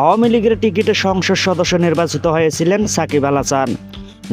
আওয়ামী লীগের টিকিটে সংসদ সদস্য নির্বাচিত হয়েছিলেন সাকিব আল হাসান।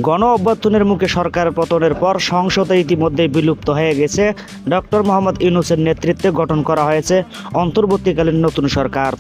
গণ অভ্যর্থনের মুখে সরকার পতনের পর সংসদে ইতিমধ্যেই বিলুপ্ত হয়ে গেছে। ডক্টর মোহাম্মদ ইউনুসের নেতৃত্বে গঠন করা হয়েছে অন্তর্বর্তীকালীন নতুন সরকার।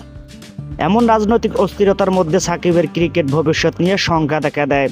এমন রাজনৈতিক অস্থিরতার মধ্যে সাকিবের ক্রিকেট ভবিষ্যৎ নিয়ে শঙ্কা দেখা দেয়।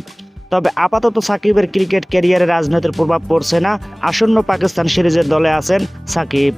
তবে আপাতত সাকিবের ক্রিকেট ক্যারিয়ারে রাজনীতির প্রভাব পড়ছে না। আসন্ন পাকিস্তান সিরিজের দলে আছেন সাকিব।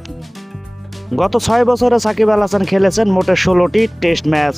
গত ছয় বছরে সাকিব আল হাসান খেলেছেন মোটে ষোলোটি টেস্ট ম্যাচ।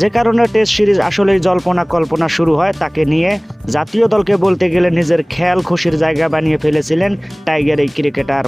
যে কারণে টেস্ট সিরিজ আসলেই জল্পনা কল্পনা শুরু হয় তাকে নিয়ে। জাতীয় দলকে বলতে গেলে নিজের খেয়াল খুশির জায়গা বানিয়ে ফেলেছিলেন টাইগার এই ক্রিকেটার।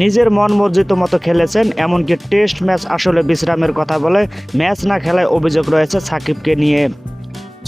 নিজের মন মর্জিত মতো খেলেছেন, এমনকি টেস্ট ম্যাচ আসলে বিশ্রামের কথা বলে ম্যাচ না খেলায় অভিযোগ রয়েছে সাকিবকে নিয়ে।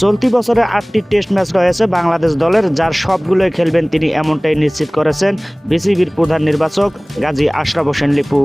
চলতি বছরে আটটি টেস্ট ম্যাচ রয়েছে বাংলাদেশ দলের, যার সবগুলোই খেলবেন তিনি এমনটাই নিশ্চিত করেছেন বিসিবির প্রধান নির্বাচক গাজী আশরাফ হোসেন লিপু।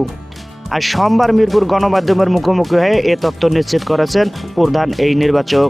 আজ সোমবার মিরপুর গণমাধ্যমের মুখোমুখি হয়ে এ তথ্য নিশ্চিত করেছেন প্রধান এই নির্বাচক।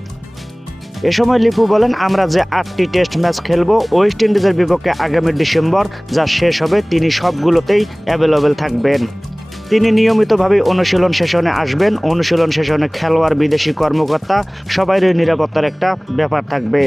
এ সময় লিপু বলেন, আমরা যে আটটি টেস্ট ম্যাচ খেলব, ওয়েস্ট ইন্ডিজের বিপক্ষে আগামী ডিসেম্বর যা শেষ হবে, তিনি সবগুলোতেই অ্যাভেলেবেল থাকবেন। তিনি নিয়মিতভাবে অনুশীলন সেশনে আসবেন। অনুশীলন সেশনে খেলোয়াড়, বিদেশি কর্মকর্তা, সবাইরই নিরাপত্তার একটা ব্যাপার থাকবে।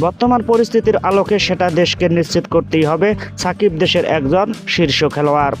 বর্তমান পরিস্থিতির আলোকে সেটা দেশকে নিশ্চিত করতেই হবে। সাকিব দেশের একজন শীর্ষ খেলোয়াড়।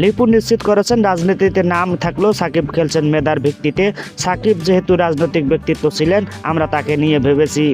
লিপু নিশ্চিত করেছেন, রাজনীতিতে নাম থাকলেও সাকিব খেলছেন মেধার ভিত্তিতে। সাকিব যেহেতু রাজনৈতিক ব্যক্তিত্ব ছিলেন, আমরা তাকে নিয়ে ভেবেছি।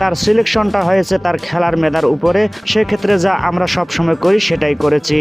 তার সিলেকশনটা হয়েছে তার খেলার মেধার উপরে, সেক্ষেত্রে যা আমরা সবসময় করি সেটাই করেছি।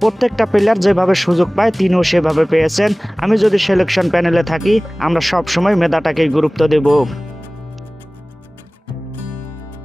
প্রত্যেকটা প্লেয়ার যেভাবে সুযোগ পায়, তিনিও সেভাবে পেয়েছেন। আমি যদি সিলেকশন প্যানেলে থাকি, আমরা সবসময় মেধাটাকেই গুরুত্ব দেব।